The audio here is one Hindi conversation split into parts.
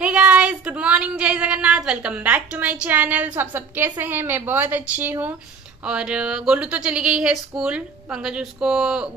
हे गाइस गुड मॉर्निंग जय Jagannath welcome back to my channel सब सब कैसे हैं? मैं बहुत अच्छी हूँ। और गोलू तो चली गई है स्कूल, पंकज उसको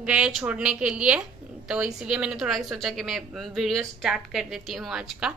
गए छोड़ने के लिए। तो इसीलिए मैंने थोड़ा सोचा कि मैं वीडियो स्टार्ट कर देती हूँ आज का।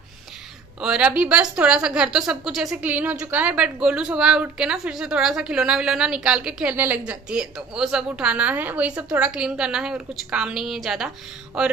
और अभी बस थोड़ा सा घर तो सब कुछ ऐसे क्लीन हो चुका है बट गोलू सुबह उठ के ना फिर से थोड़ा सा खिलौना विलौना निकाल के खेलने लग जाती है। तो वो सब उठाना है, वही सब थोड़ा क्लीन करना है और कुछ काम नहीं है ज़्यादा। और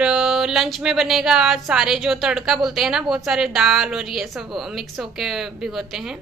लंच में बनेगा आज सारे जो तड़का बोलते हैं ना, बहुत सारे दाल और ये सब मिक्स होके भिगोते हैं।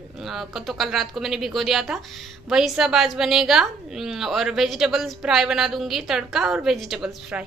तो कल रात को मैंने भिगो दिया था। वही सब आज बनेगा और वेजिटेबल्स फ्राई बना दूँगी तड़का और वेजिटेबल्स फ्राई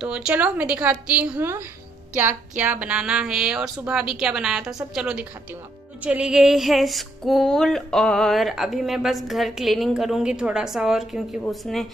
तो चलो, मैं दिखाती हूँ। क्या क्या बनाना है और सुबह भी क्या बनाया था, सब चलो दिखाती हूँ आपको। तो चली गई है स्कूल और अभी मैं बस घर क्लीनिंग करूँगी थोड़ा सा और क्योंकि उसने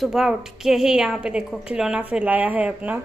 सुबह उठ के ही यहाँ पे देखो खिलौना फैलाया है अपना।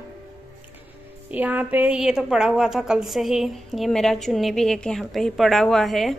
यहाँ पे ये तो पड़ा हुआ था कल से ही, ये मेरा चुन्नी भी एक यहाँ पे ही पड़ा हुआ है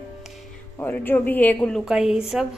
और जो भी है गुल्लू का यही सब।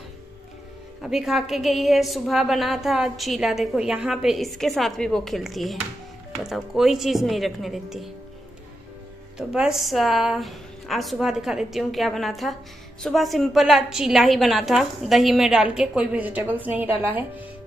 अभी खा के गई है, सुबह बना था, चीला देखो यहाँ पे इसके साथ भी वो खेलती है। बताओ, कोई चीज़ नहीं रखने देती। तो बस आज सुबह दिखा देती हूँ क्या बना था। सुबह सिंपल आज चीला ही बना था, दही में डाल के, कोई वेजिटेबल्स नहीं डाला है।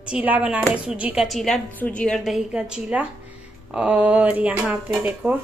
चीला बना है, सूजी का चीला, सूजी और दही का चीला। और यहाँ पे देखो,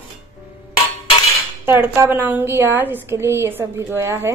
तड़का बनाऊँगी आज, इसके लिए ये सब भिगोया है।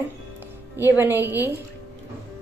ये बनेगी,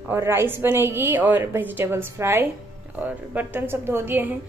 और राइस बनेगी, और वेजिटेबल्स फ्राई, और बर्तन सब धो दिए हैं।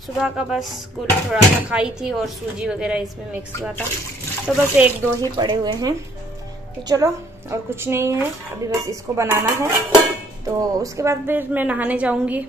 सुबह का बस गुड़ थोड़ा सा खाई थी और सूजी वगैरह इसमें मिक्स हुआ था। तो बस एक दो ही पड़े हुए हैं। तो चलो, और कुछ नहीं है। अभी बस इसको बनाना है। तो उसके बाद फिर मैं नहाने जाऊँगी।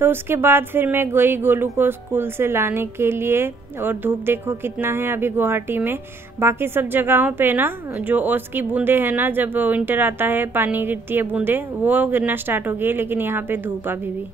तो उसके बाद फिर मैं गई गोलू को स्कूल से लाने के लिए, और धूप देखो कितना है अभी गुवाहाटी में। बाकी सब जगहों पे ना, जो ओस की बूंदे हैं ना, जब विंटर आता है, पानी गिरती है बूंदे, वो गिरना स्टार्ट हो गई लेकिन यहाँ पे धूप अभी भी।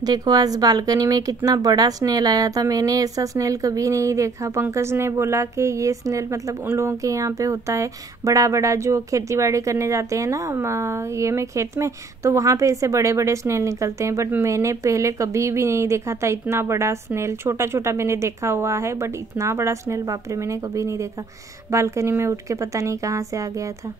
देखो, आज बालकनी में कितना बड़ा स्नेल आया था। मैंने ऐसा स्नेल कभी नहीं देखा। पंकज ने बोला कि ये स्नेल मतलब उन लोगों के यहाँ पे होता है बड़ा बड़ा जो खेती बाड़ी करने जाते हैं ना ये में खेत में तो वहाँ पे ऐसे बड़े बड़े स्नेल निकलते हैं। बट मैंने पहले कभी भी नहीं देखा था इतना बड़ा स्नेल। छोटा छोटा मैंने देखा हुआ है, बट इतना बड़ा स्नेल बापरे मैंने कभी नहीं देखा। बालकनी में उठ के पता नहीं कहाँ से आ गया था।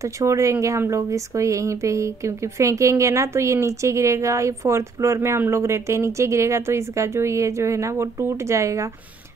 तो छोड़ देंगे हम लोग इसको यहीं पे ही, क्योंकि फेंकेंगे ना तो ये नीचे गिरेगा, ये फोर्थ फ्लोर में हम लोग रहते हैं। नीचे गिरेगा तो इसका जो ये जो है ना वो टूट जाएगा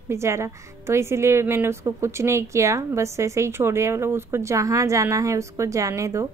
बेचारा। तो इसीलिए मैंने उसको कुछ नहीं किया, बस ऐसे ही छोड़ दिया। मतलब उसको जहाँ जाना है उसको जाने दो।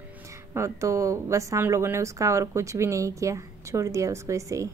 तो बस हम लोगों ने उसका और कुछ भी नहीं किया, छोड़ दिया उसको ऐसे ही।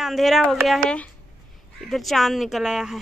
अंधेरा हो गया है। इधर चाँद निकल आया है।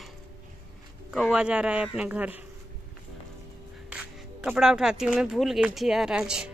कौआ जा रहा है अपने घर। कपड़ा उठाती हूँ, मैं भूल गई थी यार आज।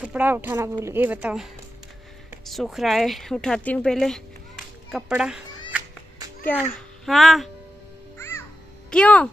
कपड़ा उठाना भूल गई, बताओ। सूख रहा है, उठाती हूँ पहले कपड़ा। क्या? हाँ। क्यों?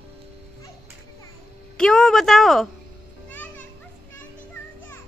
क्यों, बताओ।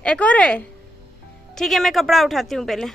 एक और है। ठीक है, मैं कपड़ा उठाती हूँ पहले।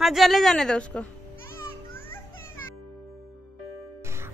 हाँ जले जाने दो उसको।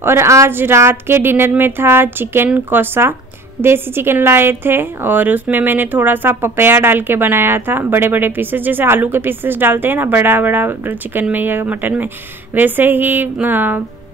और आज रात के डिनर में था चिकन कोसा। देसी चिकन लाए थे और उसमें मैंने थोड़ा सा पपया डाल के बनाया था बड़े बड़े पीसेस जैसे आलू के पीसेस डालते हैं ना बड़ा बड़ा चिकन में या मटन में, वैसे ही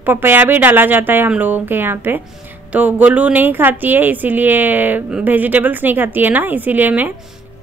पपया भी डाला जाता है हम लोगों के यहाँ पे। तो गोलू नहीं खाती है, इसीलिए वेजिटेबल्स नहीं खाती है ना, इसीलिए मैं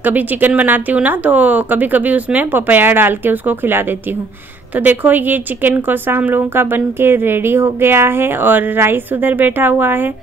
कभी चिकन बनाती हूँ ना तो कभी कभी उसमें पपया डाल के उसको खिला देती हूँ। तो देखो, ये चिकन कोसा हम लोगों का बन के रेडी हो गया है और राइस उधर बैठा हुआ है।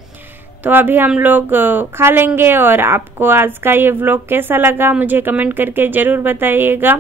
तो अभी हम लोग खा लेंगे और आपको आज का ये व्लॉग कैसा लगा मुझे कमेंट करके ज़रूर बताइएगा।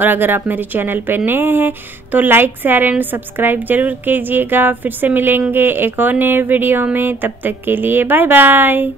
और अगर आप मेरे चैनल पे नए हैं तो लाइक शेयर एंड सब्सक्राइब ज़रूर कीजिएगा। फिर से मिलेंगे एक और नए वीडियो में। तब तक के लिए बाय बाय